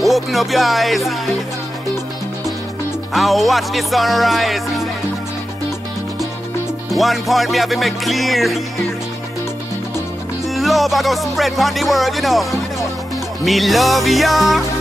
Open up your eyes and watch the sunrise. One point me have to make clear. Love I go spread on the world, you know. Me love ya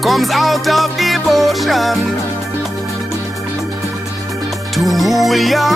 comes out of devotion to rule ya,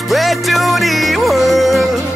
spread to the world.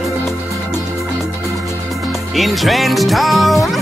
In Trench Town,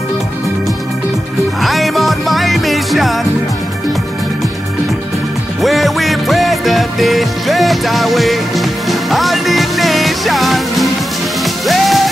I'm on my mission where we pray that they straight away all the nation. Let,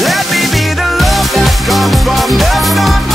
let me be the love that comes from the sun.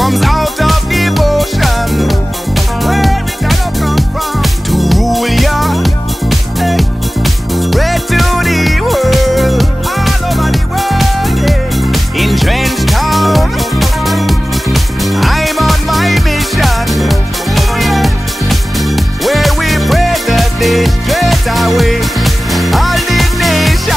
Comes out of devotion.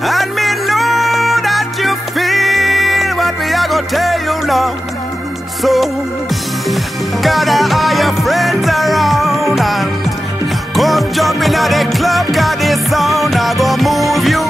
And me know that you feel what we are gonna tell you now. So, gather all your friends around and come jump in at the club, got this sound I gonna move you.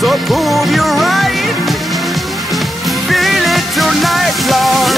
So prove you right. Feel it tonight, Lord.